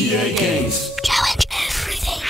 EA Games. Challenge everything.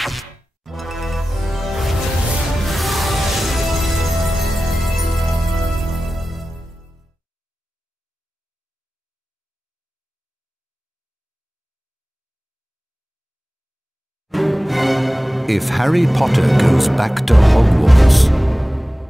If Harry Potter goes back to Hogwarts,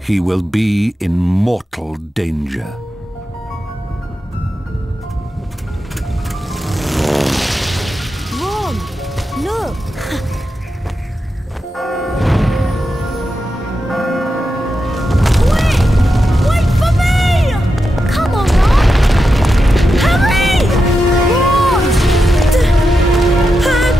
he will be in mortal danger.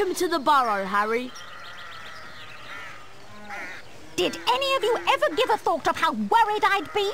Welcome to the burrow, Harry. Did any of you ever give a thought of how worried I'd be?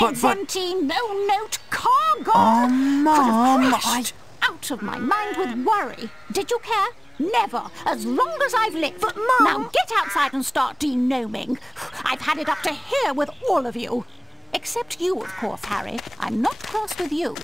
Beds but- empty, no note, car gone. Oh, Could have Mum, crashed. Out of my mind with worry. Did you care? Never, as long as I've lived. But Mum- Now get outside and start degnoming. I've had it up to here with all of you. Except you, of course, Harry. I'm not cross with you.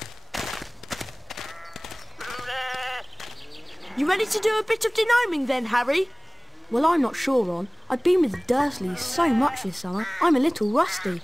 You ready to do a bit of degnoming then, Harry? Well, I'm not sure, Ron. I've been with the Dursleys so much this summer, I'm a little rusty.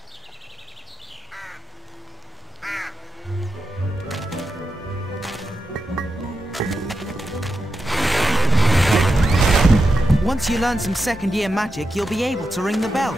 Once you learn some second year magic, you'll be able to ring the bell.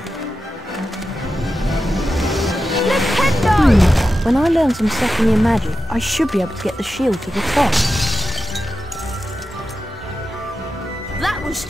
Flipendo! Hmm. When I learn some second year magic, I should be able to get the shield to the top.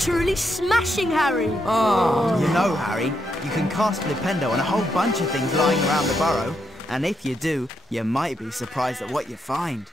Truly smashing, Harry. Oh. You know, Harry, you can cast Flipendo on a whole bunch of things lying around the burrow. And if you do, you might be surprised at what you find.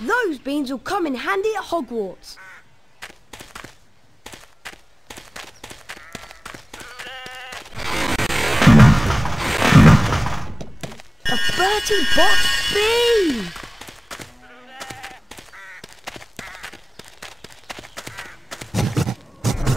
Those beans will come in handy at Hogwarts. Bertie Bott's bee!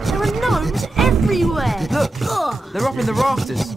There are gnomes everywhere! Look, Ugh. they're up in the rafters.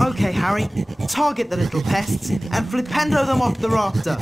Okay, Harry, target the little pests and Flipendo them off the rafter.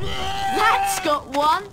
That's got one!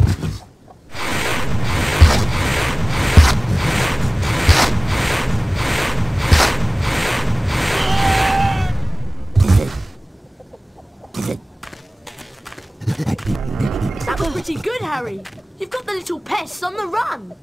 That was pretty good, Harry. You've got the little pests on the run.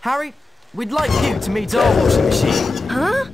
Harry, we'd like you to meet our washing machine. Huh?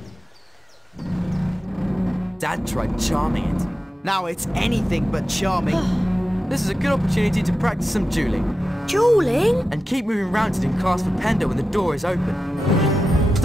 Dad tried charming it. Now it's anything but charming. This is a good opportunity to practice some dueling Dueling? and keep moving round it in cast Flipendo when the door is open.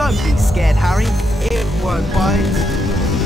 Don't be scared, Harry. It won't bite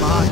much.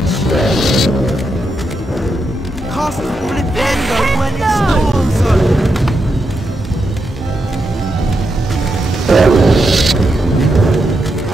Cast Flipendo when its door's open.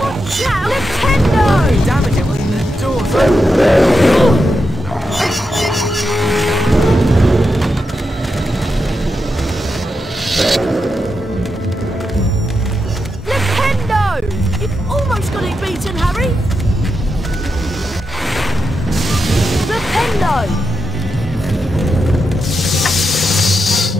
Watch out! Flipendo! Damage it when the door's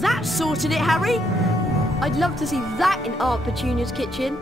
That sorted it, Harry. I'd love to see that in Aunt Petunia's kitchen.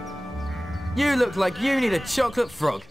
You look like you need a chocolate frog.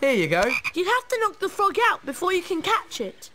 Here you go. You'd have to knock the frog out before you can catch it.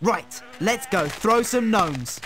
Right, let's go throw some gnomes.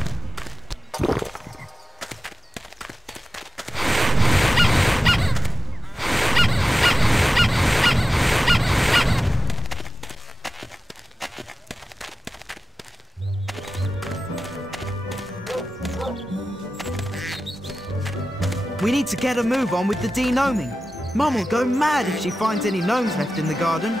Need to get a move on with the degnoming. Mum will go mad if she finds any gnomes left in the garden.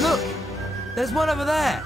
Look, there's one over there.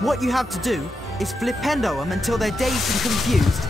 What you have to do is flipendo them until they're dazed and confused.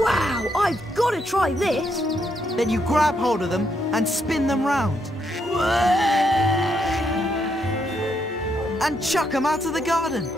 Wow, I've got to try this. Then you grab hold of them and spin them round. And chuck them out of the garden.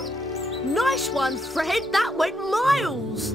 Nice one, Fred. That went miles.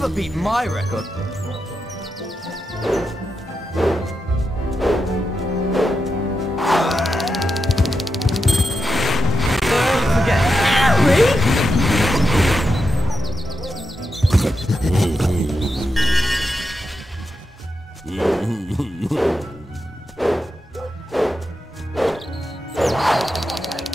Never beat my record.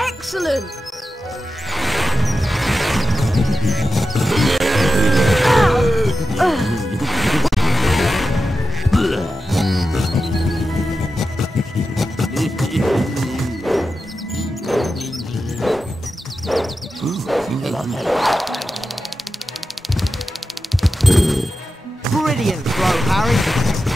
Excellent.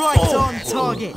Right on target.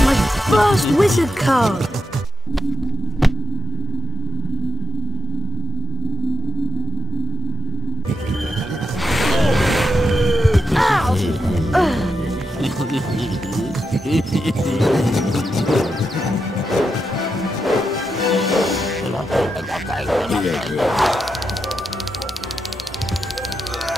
My first wizard card.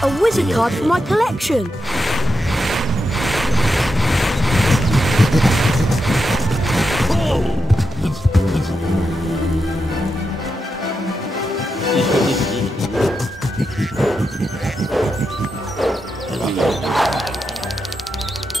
A wizard card for my collection.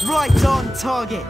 Right on target.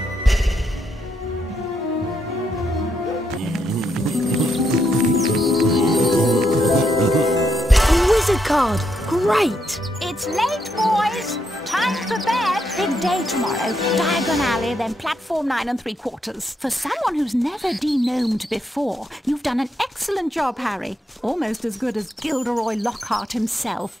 A wizard card. Great. It's late, boys. Time for bed. Big day tomorrow. Diagon Alley, then platform nine and three quarters. For someone who's never degnomed before, you've done an excellent job, Harry. Almost as good as Gilderoy Lockhart himself.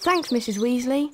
Thanks, Mrs. Weasley.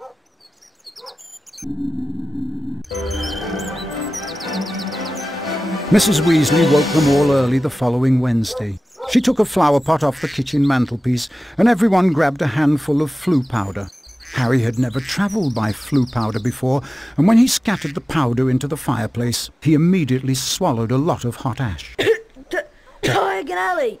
Mrs. Weasley woke them all early the following Wednesday. She took a flower pot off the kitchen mantelpiece and everyone grabbed a handful of Floo powder. Harry had never travelled by Floo powder before, and when he scattered the powder into the fireplace, he immediately swallowed a lot of hot ash. Diagon Alley.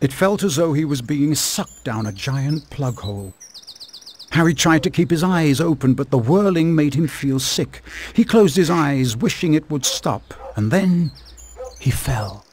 It felt as though he was being sucked down a giant plug hole. Harry tried to keep his eyes open, but the whirling made him feel sick. He closed his eyes, wishing it would stop, and then he fell.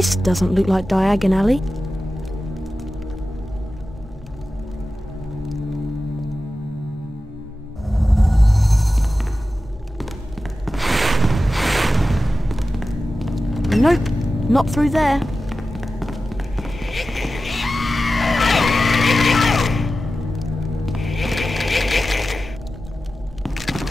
This doesn't look like Diagon Alley. Nope, not through there.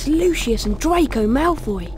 It's Lucius and Draco Malfoy.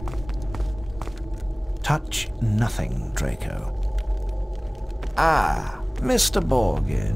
Touch nothing, Draco. Ah, Mr. Borgin.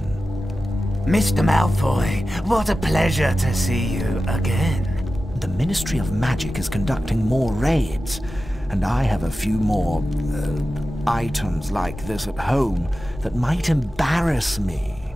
Mr. Malfoy, what a pleasure to see you again. The Ministry of Magic is conducting more raids, and I have a few more uh, items like this at home that might embarrass me.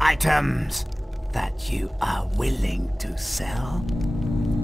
Items that you are willing to sell?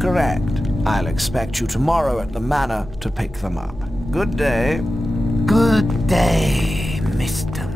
Correct. I'll expect you tomorrow at the manor to pick them up. Good day. Good day, Mr.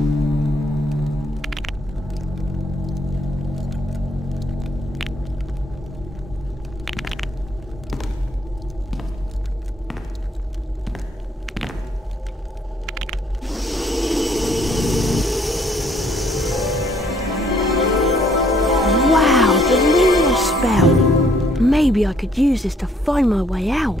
Maybe I could use this to find my way out.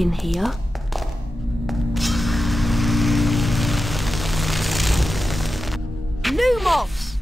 In here. Lumos!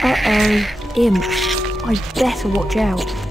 Uh-oh, imps. I'd better watch out.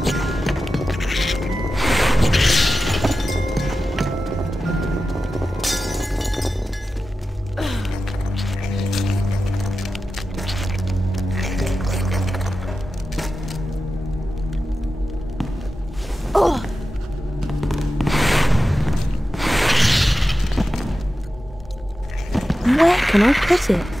Where can I put it?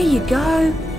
Here you go.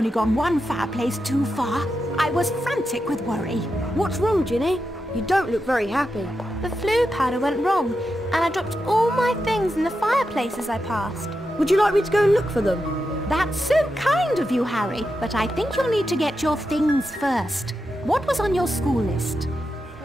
Only gone one fireplace too far. I was frantic with worry. What's wrong, Ginny? You don't look very happy. The Floo powder went wrong, and I dropped all my things in the fireplace as I passed. Would you like me to go and look for them? That's so kind of you, Harry, but I think you'll need to get your things first. What was on your school list?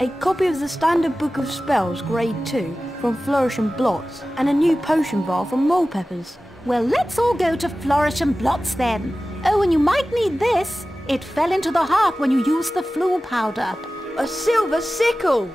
A copy of the Standard Book of Spells, Grade 2, from Flourish and Blotts, and a new potion vial from Mulpepper's. Well, let's all go to Flourish and Blotts then. Oh, and you might need this. It fell into the heart when you used the Floo powder. A silver sickle!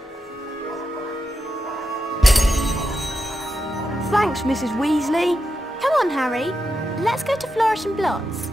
Thanks, Mrs. Weasley. Come on, Harry. Let's go to Flourish and Blotts.